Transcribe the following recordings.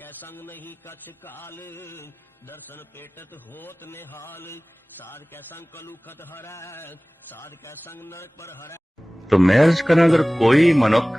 ਕੈ ਸੰਗ ਨਹੀਂ ਕਛ ਕਾਲ, ਦਰਸ਼ਨ ਪੇਟਤ ਹੋਤ ਨਿਹਾਲ। ਸਾਧ ਕੈ ਸੰਗ ਕਲੂ ਖਤ ਹਰੈ, ਸਾਧ ਕੈ ਸੰਗ ਨਰਕ ਪਰ ਹਰੈ। ਤੋ ਮੈਂ ਅਰਜ਼ ਕਰਾਂ ਅਗਰ ਕੋਈ ਮਨੁੱਖ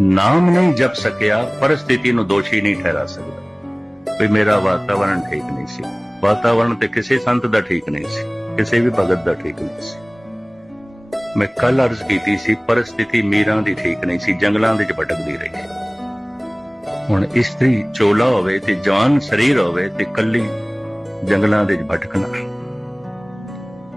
ਨਾਮ ਨਹੀਂ ਜਪ ਸਕਿਆ, ਪਰਿਸਥਿਤੀ ਨੂੰ ਦੋਸ਼ੀ ਨਹੀਂ ਠਹਿਰਾ ਸਕਦਾ। ਵੀ ਮੇਰਾ ਵਾਤਾਵਰਣ ਠੀਕ ਨਹੀਂ ਸੀ। ਵਾਤਾਵਰਣ ਤੇ ਕਿਸੇ ਸੰਤ ਦਾ ਠੀਕ ਨਹੀਂ ਸੀ, ਕਿਸੇ ਵੀ ਭਗਤ ਦਾ ਠੀਕ ਨਹੀਂ ਸੀ। ਮੈਂ ਕੱਲ ਅਰਜ਼ ਕੀਤੀ ਸੀ, ਪਰਿਸਥਿਤੀ ਮੀਰਾਂ ਦੀ ਠੀਕ ਨਹੀਂ ਸੀ, ਜੰਗਲਾਂ ਦੇ ਵਿੱਚ ਭਟਕਦੀ ਰਹੀ। ਹੁਣ ਇਸਤਰੀ ਚੋਲਾ ਹੋਵੇ ਤੇ ਜਵਾਨ ਸਰੀਰ ਹੋਵੇ ਤੇ ਕੱਲੀ ਜੰਗਲਾਂ ਦੇ ਭਟਕਣਾ।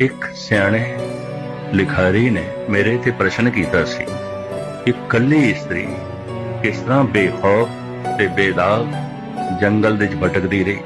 ਇੱਕ ਸਿਆਣੇ ਲਿਖਾਰੀ ਨੇ ਮੇਰੇ ਤੇ ਪ੍ਰਸ਼ਨ ਕੀਤਾ ਸੀ ਕਿ ਕੱਲੀ ਇਸਤਰੀ ਕਿਸ ਤਰ੍ਹਾਂ ਬੇਖੌਫ ਤੇ ਬੇਦਾਗ ਜੰਗਲ ਦੇ ਵਿੱਚ ਭਟਕਦੀ ਰਹੀ।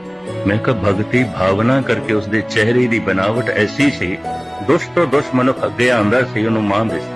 ਮੈਂ ਕਿਹਾ, ਭਗਤੀ ਭਾਵਨਾ ਕਰਕੇ ਉਸਦੇ ਚਿਹਰੇ ਦੀ ਬਨਾਵਟ ਐਸੀ ਸੀ, ਦੁਸ਼ਟ ਤੋਂ ਦੁਸ਼ਟ ਮਨੁੱਖ ਅੱਗੇ ਆਂਦਾ ਸੀ, ਉਹਨੂੰ ਮਾਂ ਦਿਸਦੀ। ਸੀ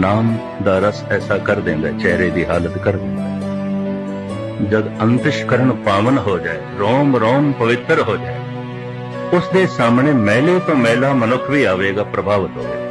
ਨਾਮ ਦਾ ਰਸ ਐਸਾ ਕਰ ਦਿੰਦਾ ਹੈ, ਚਿਹਰੇ ਦੀ ਹਾਲਤ ਕਰ ਦਿੰਦਾ ਹੈ। ਜਦ ਅੰਤਿਸ਼ਕਰਨ ਪਾਵਨ ਹੋ ਜਾਏ ਰੋਮ ਰੋਮ ਪਵਿੱਤਰ ਹੋ ਜਾਏ ਉਸ ਦੇ ਸਾਹਮਣੇ ਮੈਲੇ ਤੋਂ ਮੈਲਾ ਮਨੁੱਖ ਵੀ ਆਵੇਗਾ ਪ੍ਰਭਾਵਿਤ ਹੋਵੇਗਾ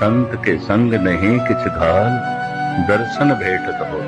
ਸੰਤ ਕੇ ਸੰਗ ਨਹੀਂ ਕਿਛ ਘਾਲ ਦਰਸ਼ਨ ਭੇਟਤ ਹੋ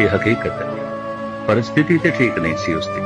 ਇਹ ਹਕੀਕਤ ਹੈ परिस्थिति ਤੇ ਠੀਕ ਨਹੀਂ ਸੀ ਉਸਦੀ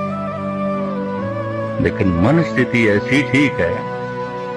ਲੇਕਿਨ ਮਨ ਸਥਿਤੀ ਐਸੀ ਠੀਕ ਹੈ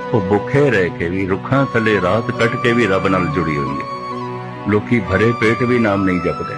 ਉਹ ਭੁੱਖੇ ਰਹਿ ਕੇ ਵੀ, ਰੁੱਖਾਂ ਥੱਲੇ ਰਾਤ ਕੱਟ ਕੇ ਵੀ ਰੱਬ ਨਾਲ ਜੁੜੀ ਹੋਈ ਹੈ। ਲੋਕੀ ਭਰੇ ਪੇਟ ਵੀ ਨਾਮ ਨਹੀਂ ਜਪਦੇ,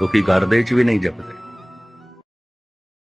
ਲੋਕੀ ਘਰ ਦੇ ਚ ਵੀ ਨਹੀਂ ਜਪਦੇ।